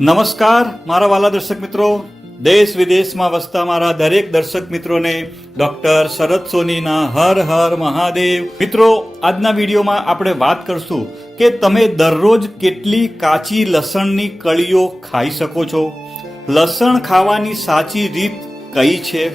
નમસ્કાર, મારા વાલા દર્શક મિત્રો. દેશ વિદેશમાં વસતા મારા દરેક દર્શક મિત્રોને ડોક્ટર શરદ સોનીના હર હર મહાદેવ. મિત્રો, આજના વિડીયોમાં આપણે વાત કરશું કે તમે દરરોજ કેટલી કાચી લસણની કળીઓ ખાઈ શકો છો? લસણ ખાવાની સાચી રીત કઈ છે?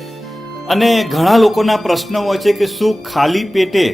અને ઘણા લોકોના પ્રશ્ન હોય છે કે શું ખાલી પેટે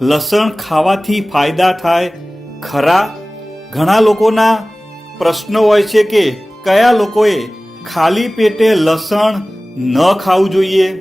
લસણ ખાવાથી ફાયદા થાય? ખરા? ઘણા લોકોના પ્રશ્નો હોય છે કે કયા લોકોએ ખાલી પેટે લસણ ન ખાવું જોઈએ?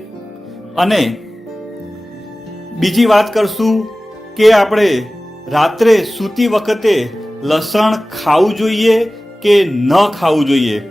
અને બીજી વાત કરશું કે આપણે રાત્રે સૂતી વખતે લસણ ખાવું જોઈએ કે ન ખાવું જોઈએ?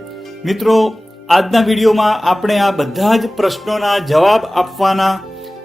મિત્રો, આજના વિડીયોમાં આપણે આ બધા જ પ્રશ્નોના જવાબ આપવાના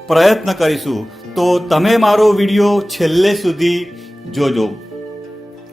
પ્રયત્ન કરીશું. તો તમે મારો વીડિયો છેલ્લે સુધી જોજો.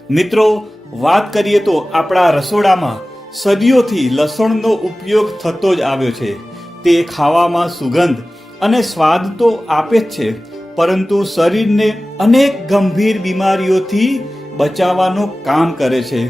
મિત્રો વાત કરીએ તો આપણા રસોડામાં સદીઓથી લસણનો ઉપયોગ થતો જ આવ્યો છે. તે ખાવામાં સુગંધ અને સ્વાદ તો આપે જ છે, પરંતુ શરીરને અનેક ગંભીર બીમારીઓથી બચાવવાનું કામ કરે છે.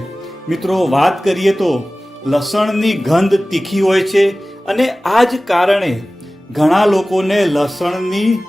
મિત્રો, વાત કરીએ તો લસણની ગંધ તીખી હોય છે અને આ જ કારણે ઘણા લોકોને લસણની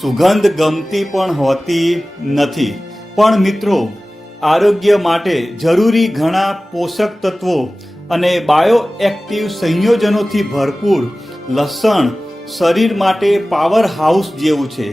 સુગંધ ગમતી પણ હોતી નથી. પણ મિત્રો આરોગ્ય માટે જરૂરી ઘણા પોષક તત્વો અને બાયો એક્ટિવ સંયોજનોથી ભરપૂર લસણ શરીર માટે પાવર હાઉસ જેવું છે.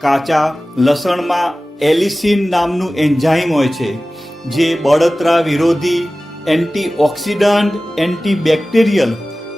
કાચા લસણમાં એલિસિન નામનું એન્ઝાઇમ હોય છે, જે બળતરા વિરોધી એન્ટીઓક્સિડન્ટ, એન્ટીબેક્ટેરિયલ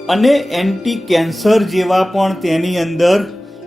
અને એન્ટી કેન્સર જેવા પણ તેની અંદર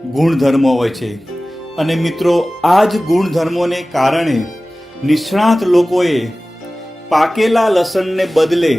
ગુણધર્મો હોય છે. અને મિત્રો, આ જ ગુણધર્મોને કારણે નિષ્ણાત લોકોએ પાકેલા લસણને બદલે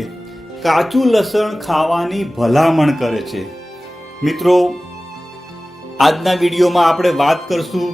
કાચું લસણ ખાવાની ભલામણ કરે છે. મિત્રો, આજના વિડીયોમાં આપણે વાત કરશું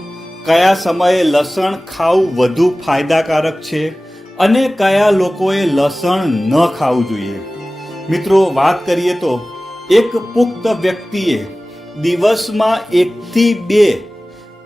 કયા સમયે લસણ ખાવું વધુ ફાયદાકારક છે અને કયા લોકોએ લસણ ન ખાવું જોઈએ. મિત્રો, વાત કરીએ તો એક પુખ્ત વ્યક્તિએ દિવસમાં એકથી બે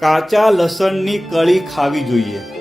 કાચા લસણની કળી ખાવી જોઈએ.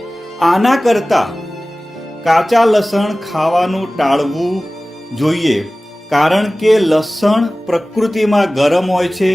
આના કરતા કાચા લસણ ખાવાનું ટાળવું જોઈએ, કારણ કે લસણ પ્રકૃતિમાં ગરમ હોય છે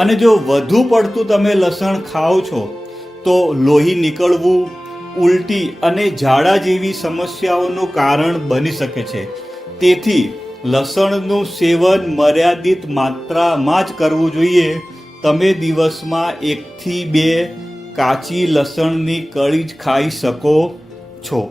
અને જો વધુ પડતું તમે લસણ ખાઓ છો, તો લોહી નીકળવું, ઉલટી અને ઝાડા જેવી સમસ્યાઓનું કારણ બની શકે છે. તેથી લસણનું સેવન મર્યાદિત માત્રામાં જ કરવું જોઈએ. તમે દિવસમાં એકથી બે કાચી લસણની કળી જ ખાઈ શકો છો.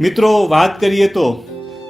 મિત્રો, વાત કરીએ તો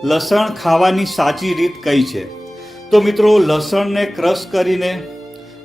લસણ ખાવાની સાચી રીત કઈ છે? તો મિત્રો, લસણને ક્રશ કરીને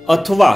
અથવા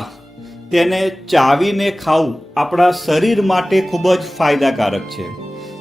તેને ચાવીને ખાવું આપણા શરીર માટે ખૂબ જ ફાયદાકારક છે.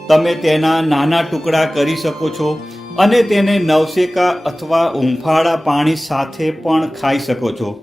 તમે તેના નાના ટુકડા કરી શકો છો અને તેને નવશેકા અથવા ઉંફાળા પાણી સાથે પણ ખાઈ શકો છો.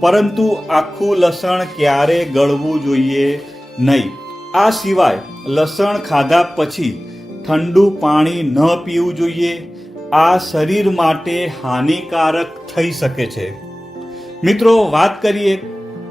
પરંતુ આખું લસણ ક્યારે ગળવું જોઈએ? નહીં. આ સિવાય લસણ ખાધા પછી ઠંડુ પાણી ન પીવું જોઈએ. આ શરીર માટે હાનિકારક થઈ શકે છે. મિત્રો, વાત કરીએ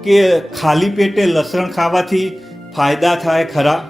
કે ખાલી પેટે લસણ ખાવાથી ફાયદા થાય ખરા?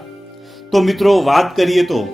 તો મિત્રો, વાત કરીએ તો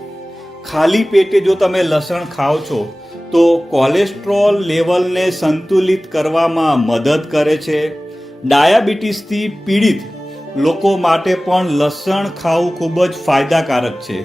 ખાલી પેટે જો તમે લસણ ખાઓ છો, તો કોલેસ્ટ્રોલ લેવલને સંતુલિત કરવામાં મદદ કરે છે. ડાયાબિટીસથી પીડિત લોકો માટે પણ લસણ ખાવું ખૂબ જ ફાયદાકારક છે.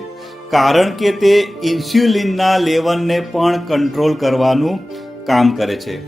કારણ કે તે ઇન્સ્યુલિનના લેવલને પણ કંટ્રોલ કરવાનું કામ કરે છે.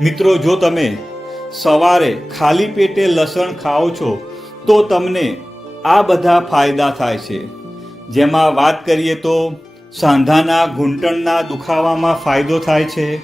મિત્રો, જો તમે સવારે ખાલી પેટે લસણ ખાઓ છો, તો તમને આ બધા ફાયદા થાય છે. જેમાં વાત કરીએ તો સાંધાના ઘૂંટણના દુખાવામાં ફાયદો થાય છે.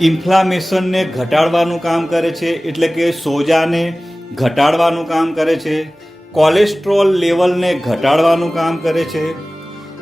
ઇન્ફ્લામેશનને ઘટાડવાનું કામ કરે છે, એટલે કે સોજાને ઘટાડવાનું કામ કરે છે. કોલેસ્ટ્રોલ લેવલને ઘટાડવાનું કામ કરે છે.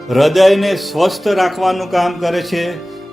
હૃદયને સ્વસ્થ રાખવાનું કામ કરે છે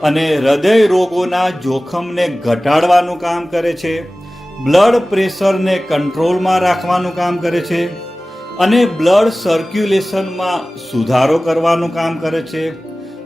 અને હૃદય રોગોના જોખમને ઘટાડવાનું કામ કરે છે. બ્લડ પ્રેશરને કંટ્રોલમાં રાખવાનું કામ કરે છે અને બ્લડ સર્ક્યુલેશનમાં સુધારો કરવાનું કામ કરે છે.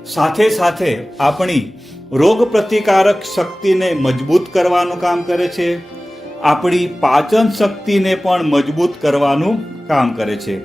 સાથે સાથે આપણી રોગ પ્રતિકારક શક્તિને મજબૂત કરવાનું કામ કરે છે. આપણી પાચન શક્તિને પણ મજબૂત કરવાનું કામ કરે છે.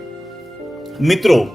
મિત્રો,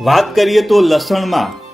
વાત કરીએ તો લસણમાં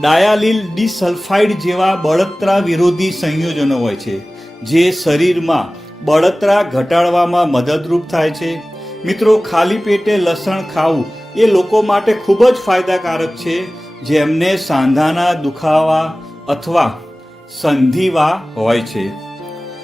ડાયાલિલ ડિસલ્ફાઇડ જેવા બળતરા વિરોધી સંયોજનો હોય છે, જે શરીરમાં બળતરા ઘટાડવામાં મદદરૂપ થાય છે. મિત્રો, ખાલી પેટે લસણ ખાવું એ લોકો માટે ખૂબ જ ફાયદાકારક છે, જેમને સાંધાના દુખાવા અથવા સંધિવા હોય છે.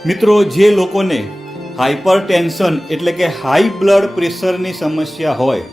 મિત્રો, જે લોકોને હાઇપરટેન્શન એટલે કે હાઈ બ્લડ પ્રેશરની સમસ્યા હોય,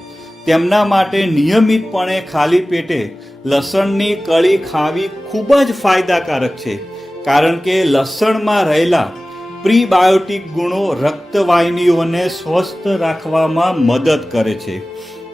તેમના માટે નિયમિતપણે ખાલી પેટે લસણની કળી ખાવી ખૂબ જ ફાયદાકારક છે, કારણ કે લસણમાં રહેલા પ્રીબાયોટિક ગુણો રક્તવાહિનીઓને સ્વસ્થ રાખવામાં મદદ કરે છે.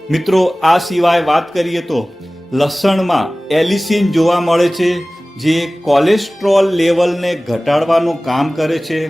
મિત્રો, આ સિવાય વાત કરીએ તો લસણમાં એલિસિન જોવા મળે છે, જે કોલેસ્ટ્રોલ લેવલને ઘટાડવાનું કામ કરે છે.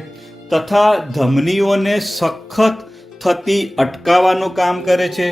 તથા ધમનીઓને સખત થતી અટકાવવાનું કામ કરે છે.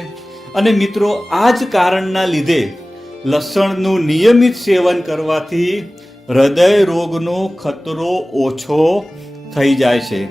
અને મિત્રો, આ જ કારણના લીધે લસણનું નિયમિત સેવન કરવાથી હૃદય રોગનો ખતરો ઓછો થઈ જાય છે.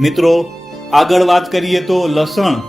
મિત્રો, આગળ વાત કરીએ તો લસણ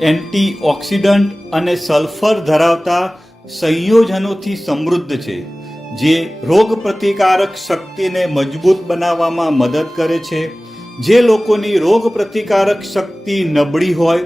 એન્ટીઓક્સિડન્ટ અને સલ્ફર ધરાવતા સંયોજનોથી સમૃદ્ધ છે. જે રોગ પ્રતિકારક શક્તિને મજબૂત બનાવવામાં મદદ કરે છે. જે લોકોની રોગ પ્રતિકારક શક્તિ નબળી હોય,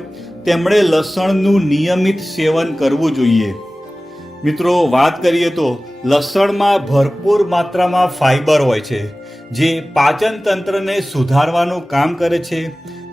તેમણે લસણનું નિયમિત સેવન કરવું જોઈએ. મિત્રો, વાત કરીએ તો લસણમાં ભરપૂર માત્રામાં ફાઈબર હોય છે, જે પાચન તંત્રને સુધારવાનું કામ કરે છે.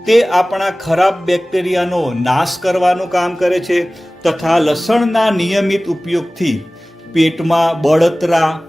તે આપણા ખરાબ બેક્ટેરિયાનો નાશ કરવાનું કામ કરે છે તથા લસણના નિયમિત ઉપયોગથી પેટમાં બળતરા,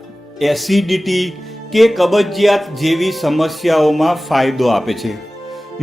એસિડિટી કે કબજિયાત જેવી સમસ્યાઓમાં ફાયદો આપે છે.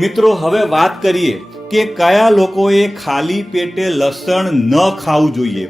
મિત્રો, હવે વાત કરીએ કે કયા લોકોએ ખાલી પેટે લસણ ન ખાવું જોઈએ.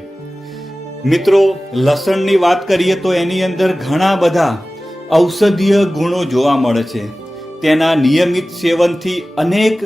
મિત્રો, લસણની વાત કરીએ તો એની અંદર ઘણા બધા ઔષધીય ગુણો જોવા મળે છે. તેના નિયમિત સેવનથી અનેક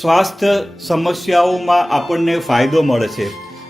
સ્વાસ્થ્ય સમસ્યાઓમાં આપણને ફાયદો મળે છે.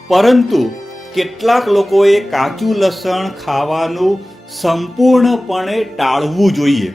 પરંતુ કેટલાક લોકોએ કાચું લસણ ખાવાનું સંપૂર્ણપણે ટાળવું જોઈએ.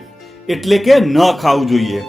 એટલે કે ન ખાવું જોઈએ.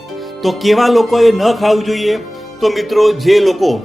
તો કેવા લોકોએ ન ખાવું જોઈએ? તો મિત્રો, જે લોકો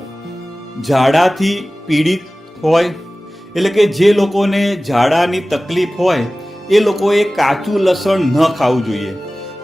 ઝાડાથી પીડિત હોય, એટલે કે જે લોકોને ઝાડાની તકલીફ હોય, એ લોકોએ કાચું લસણ ન ખાવું જોઈએ.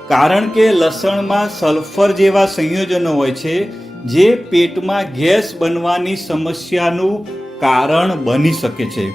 કારણ કે લસણમાં સલ્ફર જેવા સંયોજનો હોય છે, જે પેટમાં ગેસ બનવાની સમસ્યાનું કારણ બની શકે છે.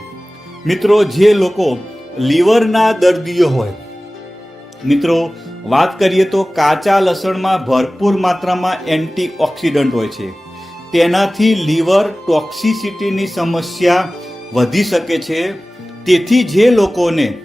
મિત્રો, જે લોકો લીવરના દર્દીઓ હોય, મિત્રો, વાત કરીએ તો કાચા લસણમાં ભરપૂર માત્રામાં એન્ટીઓક્સિડન્ટ હોય છે. તેનાથી લીવર ટોક્સિસિટીની સમસ્યા વધી શકે છે. તેથી જે લોકોને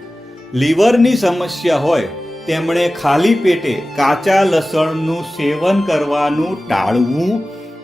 લીવરની સમસ્યા હોય, તેમણે ખાલી પેટે કાચા લસણનું સેવન કરવાનું ટાળવું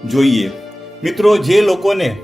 જોઈએ. મિત્રો, જે લોકોને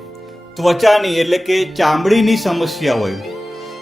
ત્વચાની એટલે કે ચામડીની સમસ્યા હોય.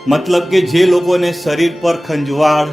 મતલબ કે જે લોકોને શરીર પર ખંજવાળ,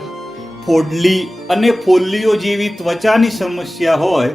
ફોડલી અને ફોલ્લીઓ જેવી ત્વચાની સમસ્યા હોય,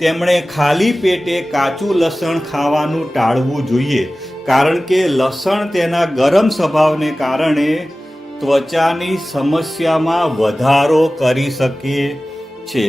તેમણે ખાલી પેટે કાચું લસણ ખાવાનું ટાળવું જોઈએ. કારણ કે લસણ તેના ગરમ સ્વભાવને કારણે ત્વચાની સમસ્યામાં વધારો કરી શકે છે.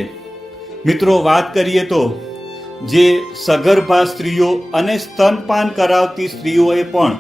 મિત્રો, વાત કરીએ તો જે સગર્ભા સ્ત્રીઓ અને સ્તનપાન કરાવતી સ્ત્રીઓએ પણ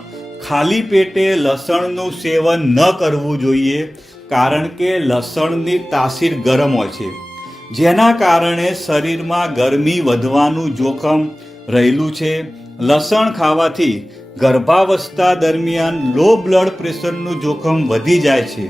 ખાલી પેટે લસણનું સેવન ન કરવું જોઈએ, કારણ કે લસણની તાસીર ગરમ હોય છે. જેના કારણે શરીરમાં ગરમી વધવાનું જોખમ રહેલું છે. લસણ ખાવાથી ગર્ભાવસ્થા દરમિયાન લો બ્લડ પ્રેશરનું જોખમ વધી જાય છે.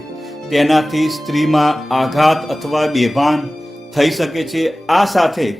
તેનાથી સ્ત્રીમાં આઘાત અથવા બેભાન થઈ શકે છે. આ સાથે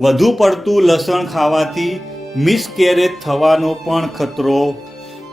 વધુ પડતું લસણ ખાવાથી મિસકેરેજ થવાનો પણ ખતરો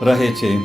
રહે છે.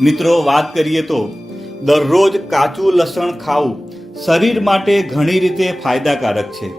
મિત્રો, વાત કરીએ તો દરરોજ કાચું લસણ ખાવું શરીર માટે ઘણી રીતે ફાયદાકારક છે.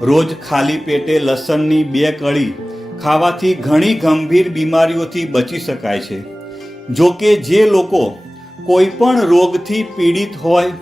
રોજ ખાલી પેટે લસણની બે કળી ખાવાથી ઘણી ગંભીર બીમારીઓથી બચી શકાય છે. જો કે જે લોકો કોઈ પણ રોગથી પીડિત હોય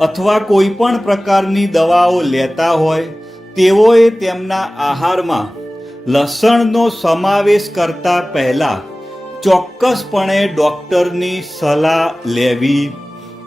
અથવા કોઈ પણ પ્રકારની દવાઓ લેતા હોય તેઓએ તેમના આહારમાં લસણનો સમાવેશ કરતા પહેલા ચોક્કસપણે ડૉક્ટરની સલાહ લેવી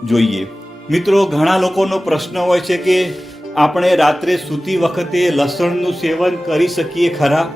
જોઈએ. મિત્રો, ઘણા લોકોનો પ્રશ્ન હોય છે કે આપણે રાત્રે સૂતી વખતે લસણનું સેવન કરી શકીએ ખરા?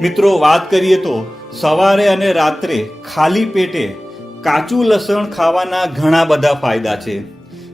મિત્રો, વાત કરીએ તો સવારે અને રાત્રે ખાલી પેટે કાચું લસણ ખાવાના ઘણા બધા ફાયદા છે.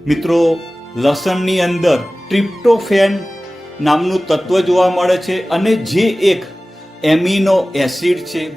મિત્રો, લસણની અંદર ટ્રિપ્ટોફેન નામનું તત્વ જોવા મળે છે અને જે એક એમિનો એસિડ છે.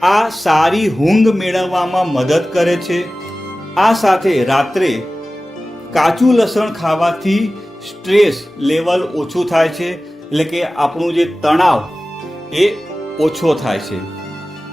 આ સારી ઊંઘ મેળવવામાં મદદ કરે છે. આ સાથે રાત્રે કાચું લસણ ખાવાથી સ્ટ્રેસ લેવલ ઓછું થાય છે. એટલે કે આપણું જે તણાવ એ ઓછો થાય છે.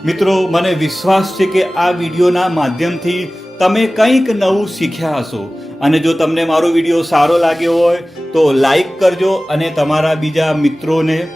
મિત્રો, મને વિશ્વાસ છે કે આ વિડીયોના માધ્યમથી તમે કંઈક નવું શીખ્યા હશો. અને જો તમને મારો વીડિયો સારો લાગ્યો હોય, તો લાઈક કરજો અને તમારા બીજા મિત્રોને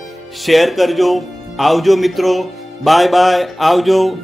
શેર કરજો. આવજો મિત્રો. બાય બાય આવજો.